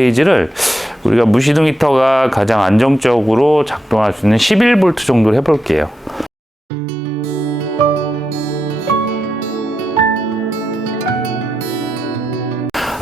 볼테이지를 우리가 무시동 히터가 가장 안정적으로 작동할 수 있는 11V 정도로 해볼게요.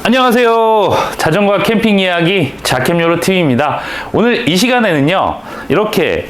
안녕하세요. 자전거 캠핑 이야기 자캠요로 TV입니다. 오늘 이 시간에는요, 이렇게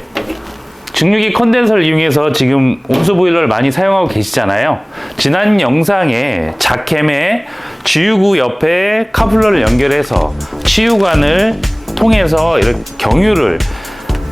중류기 컨덴서를 이용해서 지금 온수 보일러를 많이 사용하고 계시잖아요. 지난 영상에 자캠에 지유구 옆에 카플러를 연결해서 치유관을 통해서 이렇게 경유를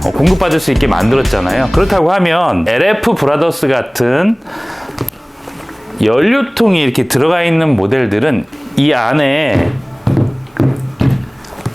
어, 공급받을 수 있게 만들었잖아요. 그렇다고 하면 LF 브라더스 같은 연료통이 이렇게 들어가 있는 모델들은 이 안에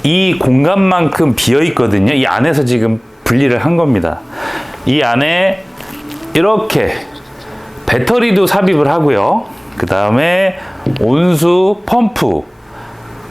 이 공간만큼 비어 있거든요. 이 안에서 지금 분리를 한 겁니다. 이 안에 이렇게 배터리도 삽입을 하고요. 그 다음에 온수 펌프,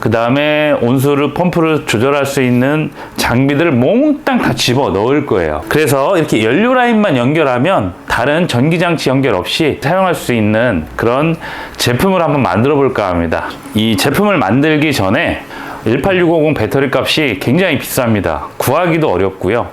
그 다음에 온수를 펌프를 조절할 수 있는 장비들을 몽땅 다 집어 넣을 거예요. 그래서 이렇게 연료 라인만 연결하면 다른 전기 장치 연결 없이 사용할 수 있는 그런 제품을 한번 만들어 볼까 합니다. 이 제품을 만들기 전에 18650 배터리 값이 굉장히 비쌉니다. 구하기도 어렵고요.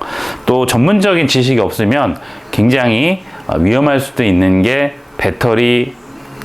또 전문적인 지식이 없으면 굉장히 어, 위험할 수도 있는 게 배터리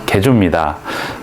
개조입니다.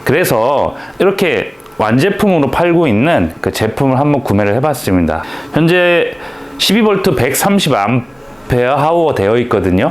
그래서 이렇게 완제품으로 팔고 있는 그 제품을 한번 구매를 해봤습니다. 현재 12V 130A 하워 되어 있거든요.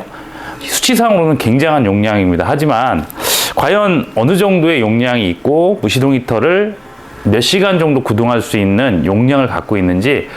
수치상으로는 굉장한 용량입니다. 하지만 과연 어느 정도의 용량이 있고 무시동 히터를 몇 시간 정도 구동할 수 있는 용량을 갖고 있는지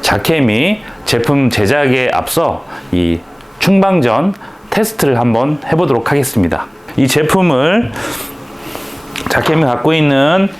자캠이 제품 제작에 앞서 이 충방전 테스트를 한번 해보도록 하겠습니다. 이 제품을 자캠이 갖고 있는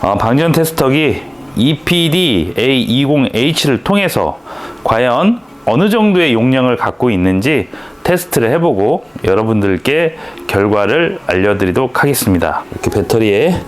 어, 방전 테스터기 E EPD-A20H를 통해서 과연 어느 정도의 용량을 갖고 있는지 테스트를 해보고 여러분들께 결과를 알려드리도록 하겠습니다. 이렇게 배터리에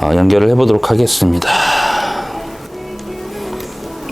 어, 연결을 해보도록 하겠습니다.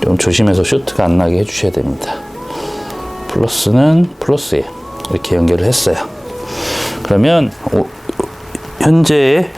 좀 조심해서 쇼트가 안 나게 해주셔야 됩니다. 플러스는 플러스에 이렇게 연결을 했어요. 그러면 오- 현재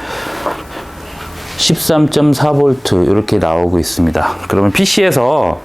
13.4V 이렇게 나오고 있습니다. 그러면 PC에서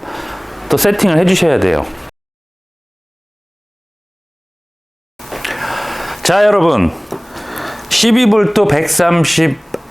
또 세팅을 해주셔야 돼요. 자, 여러분. 12V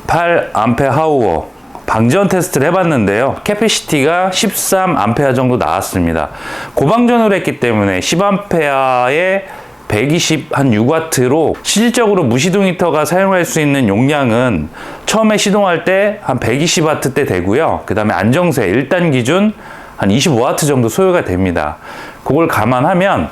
138A 하우어 방전 테스트를 해봤는데요. 캐피시티가 13A 정도 나왔습니다. 고방전을 했기 때문에 10A에 120, 한 6W로 실질적으로 무시동 히터가 사용할 수 있는 용량은 처음에 시동할 때 한 120W 대 되고요. 그 다음에 안정세 1단 기준 한 25W 정도 소요가 됩니다. 그걸 감안하면,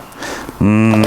음,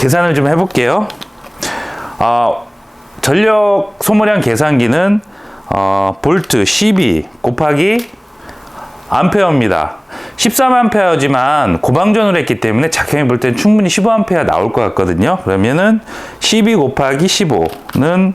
계산을 좀 해볼게요. 아, 전력 소모량 계산기는 어, 볼트 12 곱하기 암페어입니다. 13암페어지만 고방전을 했기 때문에 작형이 볼 때는 충분히 15암페어 나올 것 같거든요. 그러면은 12 곱하기 15는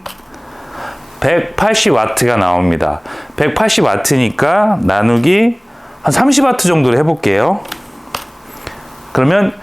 180와트가 나옵니다. 180와트니까 나누기 한 30와트 정도로 해볼게요. 그러면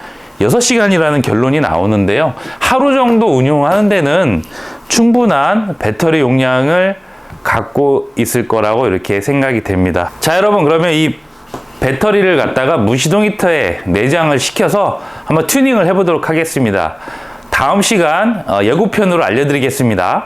6시간이라는 결론이 나오는데요. 하루 정도 운용하는 데는 충분한 배터리 용량을 갖고 있을 거라고 이렇게 생각이 됩니다. 자, 여러분, 그러면 이 배터리를 갖다가 무시동 히터에 내장을 시켜서 한번 튜닝을 해보도록 하겠습니다. 다음 시간 어, 예고편으로 알려드리겠습니다.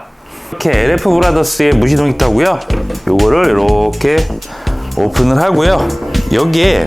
이렇게 LF 브라더스의 무시동 히터고요. 요거를 이렇게 오픈을 하고요. 여기에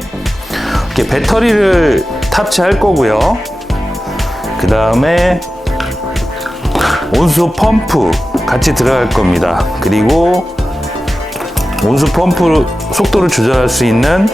이렇게 배터리를 탑재할 거고요. 그 다음에 온수 펌프 같이 들어갈 겁니다. 그리고 온수 펌프 속도를 조절할 수 있는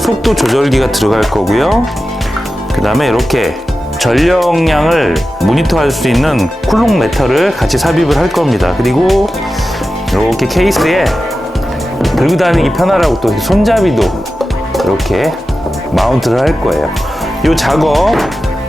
속도 조절기가 들어갈 거고요. 그 다음에 이렇게 전력량을 모니터할 수 있는 쿨롱 메터를 같이 삽입을 할 겁니다. 그리고 이렇게 케이스에 들고 다니기 편하라고 또 손잡이도 이렇게 마운트를 할 거예요. 이 작업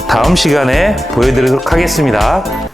다음 시간에 보여드리도록 하겠습니다.